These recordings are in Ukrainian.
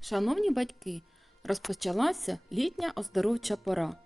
Шановні батьки, розпочалася літня оздоровча пора.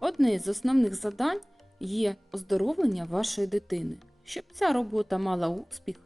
Одне з основних завдань є оздоровлення вашої дитини. Щоб ця робота мала успіх,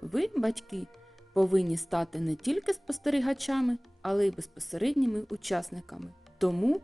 ви, батьки, повинні стати не тільки спостерігачами, але й безпосередніми учасниками. Тому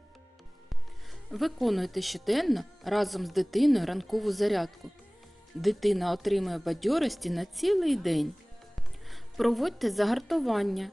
виконуйте щоденно разом з дитиною ранкову зарядку. Дитина отримує бадьорості на цілий день. Проводьте загартування,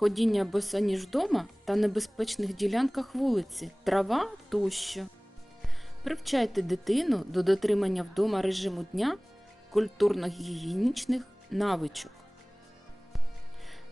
ходіння босоніж вдома та небезпечних ділянках вулиці, трава тощо. Привчайте дитину до дотримання вдома режиму дня культурно-гігієнічних навичок.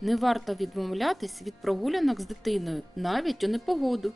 Не варто відмовлятись від прогулянок з дитиною навіть у непогоду.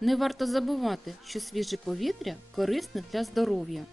Не варто забувати, що свіже повітря корисне для здоров'я.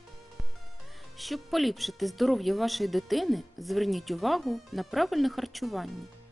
Щоб поліпшити здоров'я вашої дитини, зверніть увагу на правильне харчування.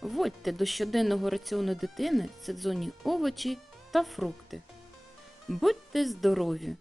Вводьте до щоденного раціону дитини сезонні овочі та фрукти. Будьте здорові!